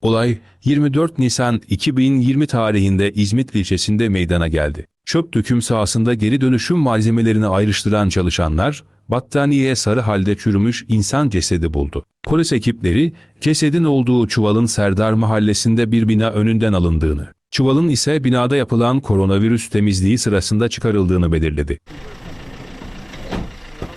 Olay 24 Nisan 2020 tarihinde İzmit ilçesinde meydana geldi. Çöp döküm sahasında geri dönüşüm malzemelerini ayrıştıran çalışanlar, battaniyeye sarı halde çürümüş insan cesedi buldu. Polis ekipleri, cesedin olduğu çuvalın Serdar mahallesinde bir bina önünden alındığını, çuvalın ise binada yapılan koronavirüs temizliği sırasında çıkarıldığını belirledi.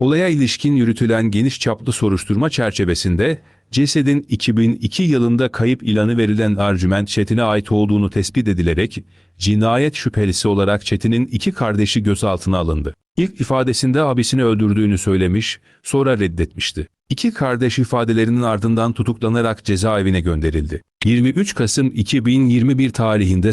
Olaya ilişkin yürütülen geniş çaplı soruşturma çerçevesinde cesedin 2002 yılında kayıp ilanı verilen Arjüment Çetin'e ait olduğunu tespit edilerek cinayet şüphelisi olarak Çetin'in iki kardeşi gözaltına alındı. İlk ifadesinde abisini öldürdüğünü söylemiş, sonra reddetmişti. İki kardeş ifadelerinin ardından tutuklanarak cezaevine gönderildi. 23 Kasım 2021 tarihinde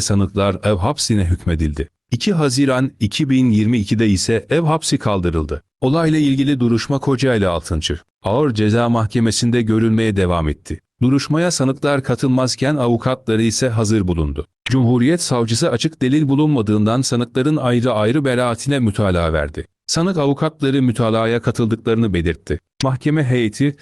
sanıklar ev hapsine hükmedildi. 2 Haziran 2022'de ise ev hapsi kaldırıldı. Olayla ilgili duruşma Kocaeli 6. Ağır Ceza Mahkemesi'nde görülmeye devam etti. Duruşmaya sanıklar katılmazken avukatları ise hazır bulundu. Cumhuriyet savcısı açık delil bulunmadığından sanıkların ayrı ayrı beraatine mütalaa verdi. Sanık avukatları mütalaya katıldıklarını belirtti. Mahkeme heyeti,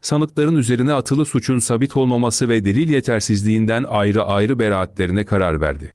sanıkların üzerine atılı suçun sabit olmaması ve delil yetersizliğinden ayrı ayrı beraatlerine karar verdi.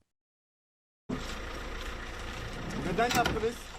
Neden yaptınız?